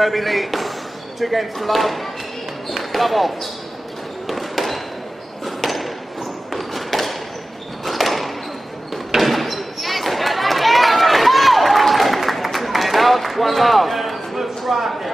Sobhy leads. Two games to love. Love off. And out, one love. Let's rock it.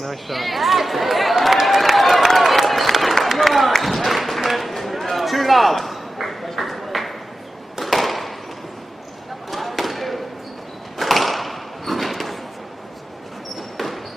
Nice shot. Two love.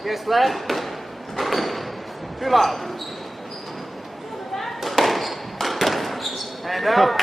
Yes, left. Two love. And out.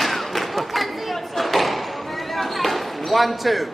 One, two.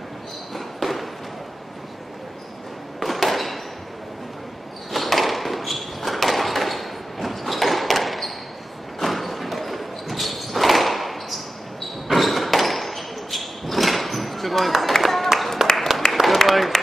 Good length. Good length.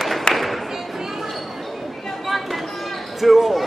Two all.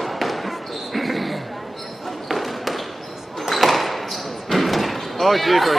Oh, jeepers.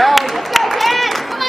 Out.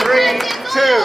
Three, two.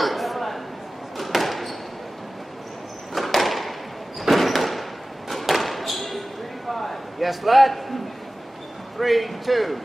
Yes, let. Three, two.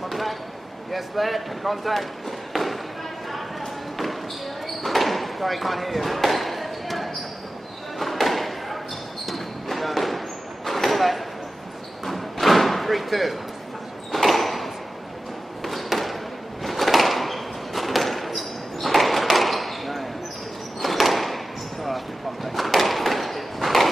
Contact. Yes, let. Contact. Sorry, I can't hear you. Three, two.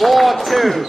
Four, two.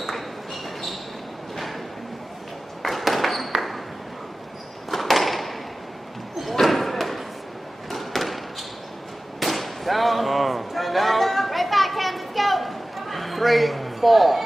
Down Oh. and out. Right back, Cam, let's go. Three, four.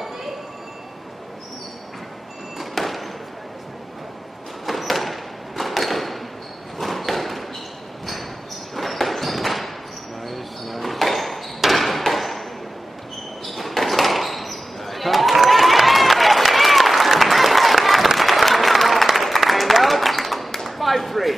Nice, nice. And out. Five, three.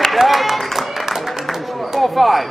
And out. Four, five.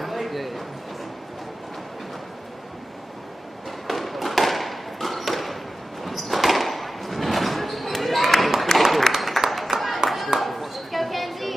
Let's go, Kanzy.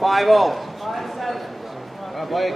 Five all. Uh, Blake.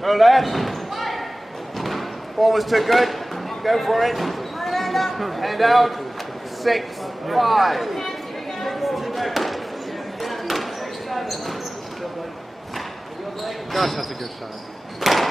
Go lad. Ball was too good. Go for it. Hand out. Six, five. Gosh, that's a good shot.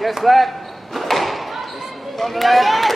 Yes, let. On the lad.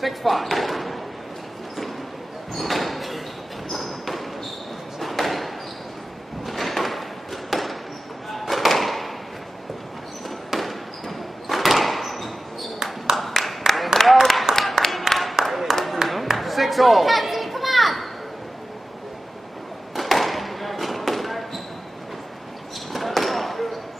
Six, five. Six all. Kanzy, come on.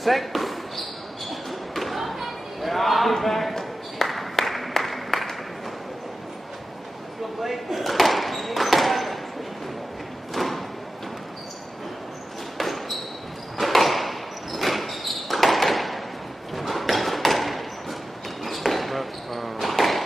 Six. Uh,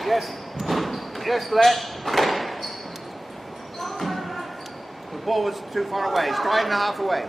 Yes. Yes, let. The ball was too far away. Stride and a half away.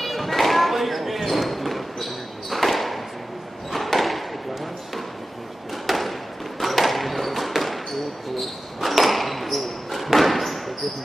Six.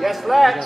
Yes, Kanzy.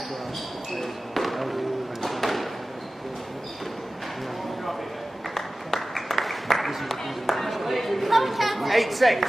Eight, six.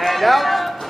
Hand out.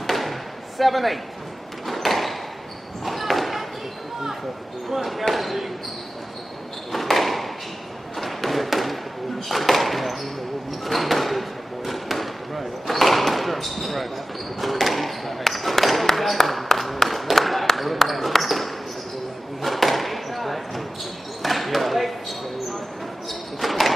Seven, eight.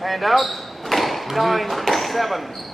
Hand out. Nine, seven.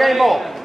nine game ball.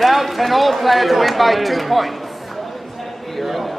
Ten all players win by two points. Yeah.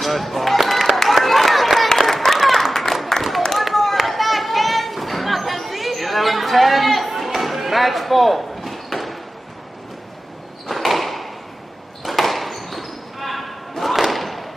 Nice ball. Eleven, ten. Match ball.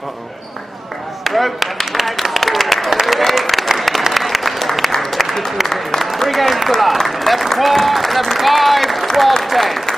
Uh-oh. Stroke and match. Three games to last. 11 4, 11 5, 12 10.